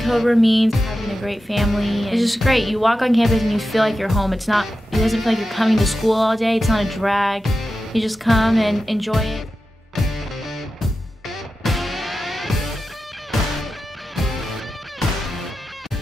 Cobra means having a great family. It's just great. You walk on campus and you feel like you're home. It's not, it doesn't feel like you're coming to school all day. It's not a drag. You just come and enjoy it.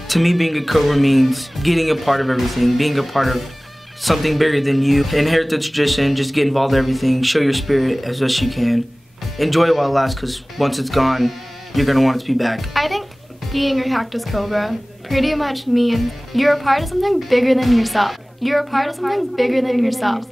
To me, being a Cobra means getting a part of everything, being a part of something bigger than you. Inherit the tradition, just get involved in everything, show your spirit as best you can. Enjoy it while it lasts, because once it's gone, you're gonna want it to be back. I think being a Cactus Cobra pretty much means you're a part of something bigger than yourself. You're a part of something bigger than yourself.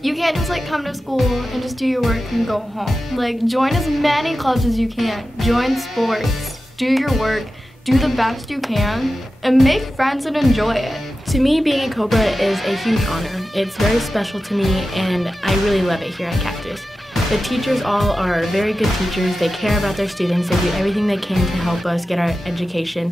You can't just like come to school and just do your work and go home. Like join as many clubs as you can. Join sports. Do your work. Do the best you can and make friends and enjoy it. To me, being a Cobra is a huge honor. It's very special to me and I really love it here at Cactus. The teachers all are very good teachers. They care about their students. They do everything they can to help us get our education.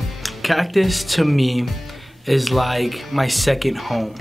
Cactus to me is like my second home.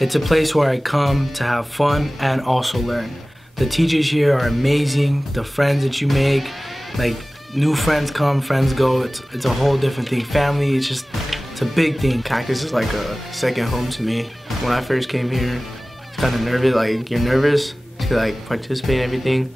It's a place where I come to have fun and also learn. The teachers here are amazing. The friends that you make, like new friends come, friends go. It's, it's a whole different thing. Family, it's just, it's a big thing. Cactus is like a second home to me. When I first came here, it's kind of nervous, like you're nervous to like participate in everything.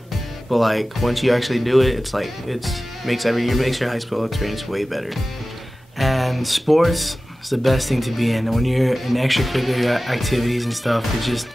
But like once you actually do it, it's like, it's makes every, it makes your high school experience way better. And sports, is the best thing to be in. And when you're in extracurricular activities and stuff, it just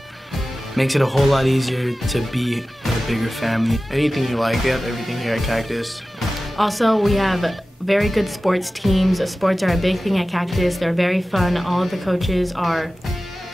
makes it a whole lot easier to be in a bigger family. Anything you like, we have everything here at Cactus. Also, we have very good sports teams. Sports are a big thing at Cactus. They're very fun. All of the coaches are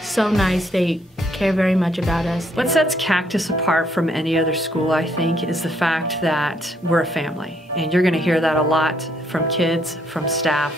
so nice. They care very much about us. What sets Cactus apart from any other school, I think, is the fact that we're a family. And you're going to hear that a lot from kids, from staff.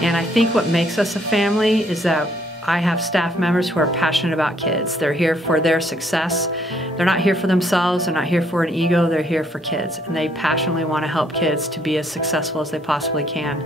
And I think what makes us a family is that I have staff members who are passionate about kids. They're here for their success. They're not here for themselves, they're not here for an ego, they're here for kids. And they passionately want to help kids to be as successful as they possibly can.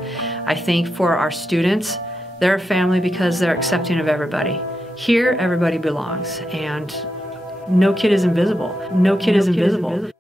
I think for our students, they're a family because they're accepting of everybody. Here, everybody belongs, and no kid is invisible. No kid, no is, kid invisible. is invisible.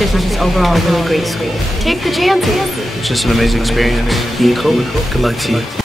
Cactus is just overall a really great school. Take the chances. It's just an amazing experience. Be a Cobra. Good luck to you.